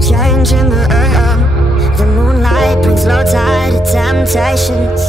Changing, the air. The moonlight brings low tide temptations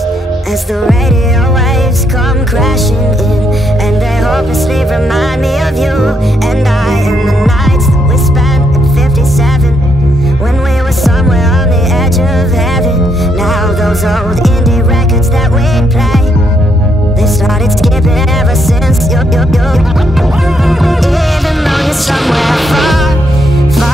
As the radio waves come crashing in.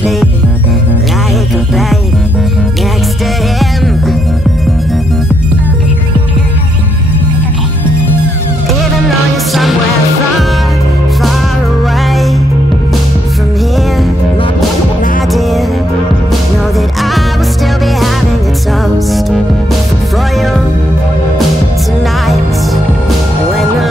sleep like a baby next day.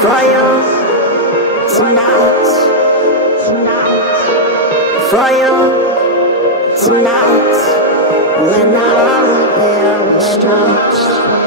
for you tonight, tonight, for you tonight, when all I am stretched.